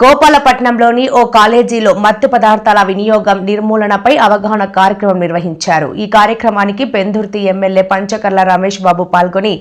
గోపాలపట్నంలోని ఓ కాలేజీలో మత్తు పదార్థాల వినియోగం నిర్మూలనపై అవగాహన కార్యక్రమం నిర్వహించారు. ఈ కార్యక్రమానికి పెందుర్తి ఎమ్మెల్యే పంచకర్ల రమేష్ బాబు పాల్గొని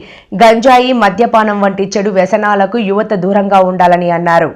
గంజాయి మద్యపానం వంటి చెడు వ్యసనాలకు యువత దూరంగా ఉండాలని అన్నారు.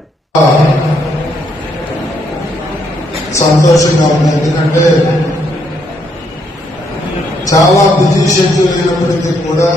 సంతోషంగా ఉంది. ఎందుకంటే చాలా బిజీ షెడ్యూల్ అయినప్పటికీ కూడా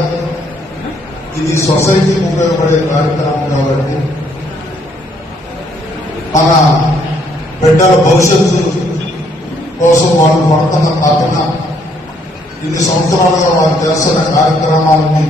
ఇది సొసైటీకి ఉపయోగపడే కార్యక్రమం కాబట్టి మన బిడ్డల భవిష్యత్తు కోసం వాళ్ళు పడుతున్న తపన ఇన్ని సంవత్సరాలుగా వారు చేస్తున్న కార్యక్రమాలని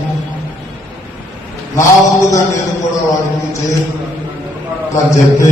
నా వంతుగా నేను కూడా వారికి చేయాలని చెప్పి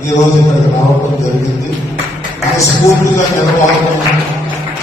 ఈ రోజు ఇక్కడికి రావడం జరిగింది. మనస్ఫూర్తిగా నిర్వాహకం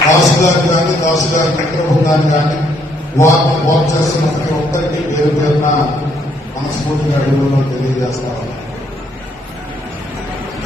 దాసు గారు కానీ దాసు గారి మిత్ర కానీ వారిని వర్క్ చేస్తున్న ప్రతి ఒక్కరికి పేరు పేరున మనస్ఫూర్తిగా అడుగులో తెలియజేస్తారు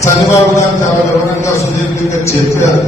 చంద్రబాబు గారు చాలా వివరంగా సుదీర్ఘంగా చెప్పారు.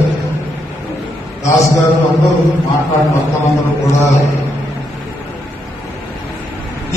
దాస్ గారు అందరూ మాట్లాడిన మొత్తమందరూ కూడా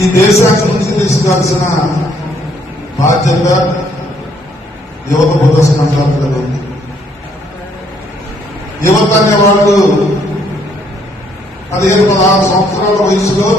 ఈ దేశాన్ని నుంచి తీసుకోవాల్సిన బాధ్యత యువత ప్రదర్శన ఉంది. యువత అనే వాళ్ళు పదిహేను పదహారు సంవత్సరాల వయసులో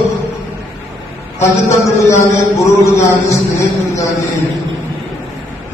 తల్లిదండ్రులు కానీ గురువులు కానీ స్నేహితులు కానీ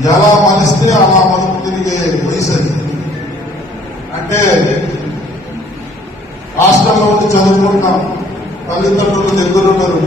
ఎలా మలిస్తే అలా మనకు తిరిగే వయసు అంటే హాస్టల్లో ఉండి చదువుకుంటాం తల్లిదండ్రులు దగ్గర ఉండరు.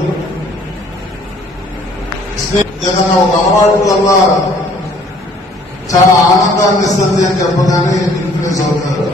ఏదైనా ఒక అలవాటు వల్ల చాలా ఆనందాన్ని ఇస్తుంది అని చెప్పగానే ఇన్ఫ్లుయెన్స్ అవుతారు.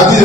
అది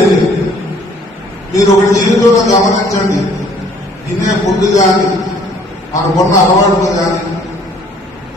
మీరు ఒక జీవితంలో గమనించండి తినే ఫుడ్ కానీ మనకున్న అలవాట్లు కానీ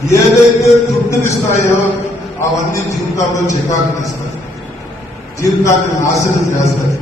ఏదైతే తృప్తినిస్తాయో అవన్నీ జీవితాల్లో చికాకుని ఇస్తాయి జీవితాన్ని నాశనం చేస్తాయి.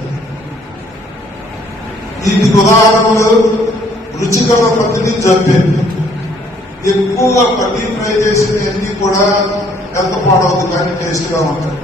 వీటికి ఉదాహరణలు రుచికర పద్ధతి జంపేది ఎక్కువగా పన్నీర్ ఫ్రై చేసినవన్నీ కూడా హెల్త్ పాడవద్దు కానీ టేస్ట్గా ఉంటాయి.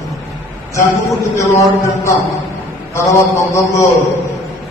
జంక్ ఫుడ్ తెలవాడు తింటాం. తర్వాత తొందరలో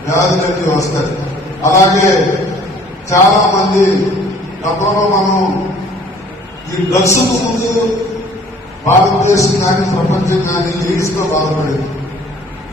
వ్యాధులన్నీ వస్తాయి. అలాగే చాలా మంది గతంలో మనం ఈ డ్రగ్స్కు ముందు భారతదేశం కానీ ప్రపంచం కానీ ఎయిడ్స్ బాధపడేది.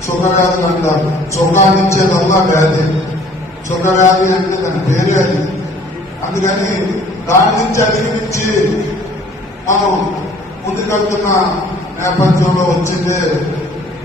చుక్క వ్యాధులు అంటారు నుంచే నుంచేదల్లా వ్యాధి చుక్కవ్యాధి అంటే దాని పేరే అది. అందుకని దాని నుంచి అధిగమించి మనం ముందుకెళ్తున్న నేపథ్యంలో వచ్చిందే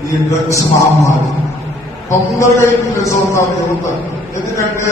ఈ డ్రగ్స్ మహమ్మారి. తొందరగా ఇన్ఫ్లుయెన్స్ అవుతారు యువత ఎందుకంటే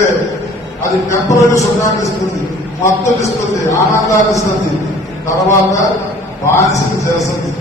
అది టెంపరీ సుఖాన్ని ఇస్తుంది మొత్తం ఇస్తుంది ఆనందాన్ని ఇస్తుంది. తర్వాత బానిసలు చేస్తుంది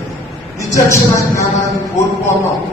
విచక్షణ జ్ఞానాన్ని కోల్పోతాం.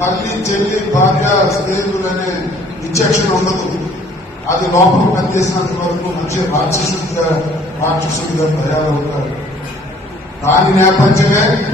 మళ్ళీ చెల్లి భార్య స్నేహితులనే విచక్షణ ఉండదు. అది లోపల పనిచేసినంత వరకు మంచి రాక్షసుడిగా రాక్షసుడిగా తయారవుతారు. దాని నేపథ్యమే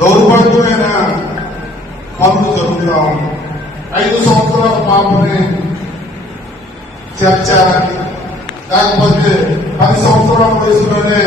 దౌర్భాగ్యమైన పనులు జరుగుతా ఐదు సంవత్సరాల పాపని చర్చాలని కాకపోతే పది సంవత్సరాల వయసులోనే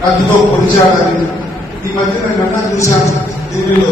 కత్తితో పొడిచాడని ఈ మధ్య నేను అన్నా చూశాను ఢిల్లీలో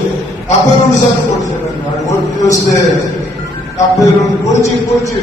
డెబ్బై రెండు శాతం పొడిచాడని. వాడు ఓటు వస్తే డెబ్బై రెండు పొడిచి పొడిచి.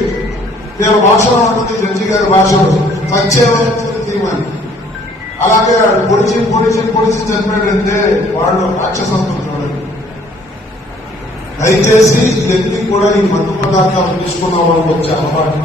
నేను భాషలో ఉంటుంది జడ్జి గారి భాషలో సత్యవంతులు తీయమని అలాగే పొడిచి పొడిచి పొడిచి చనిపోయాడంటే వాళ్ళు రాక్షసత్వం. చూడండి దయచేసి ఇవన్నీ కూడా ఈ మత్తు పదార్థాలు తీసుకున్న వాళ్ళు వచ్చే అలవాటు.